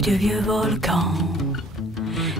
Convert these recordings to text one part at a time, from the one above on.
du vieux volcan.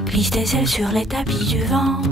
Glisse des ailes sur les tapis du vent.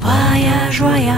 Voyage, voyage,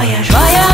Voyage, voyage.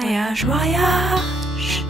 Voyage, voyage.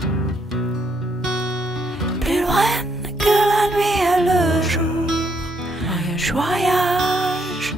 Plus loin que la nuit et le jour. Voyage, voyage.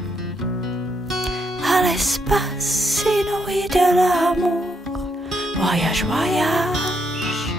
À l'espace inouï de l'amour. Voyage, voyage.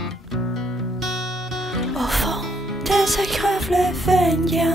Au fond de ce crève les.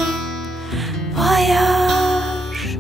Voyage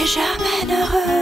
et jamais ne.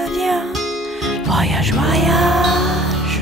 Voyage, voyage,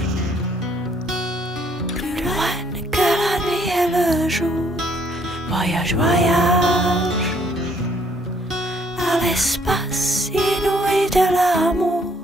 plus loin que la nuit et le jour. Voyage, voyage, à l'espace inouï de l'amour.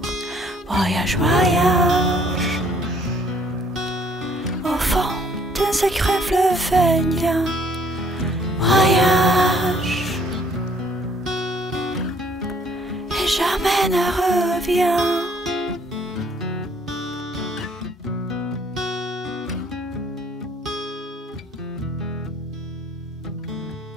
Voyage, voyage, au fond d'un secret fleuve indien. Voyage et jamais ne revient.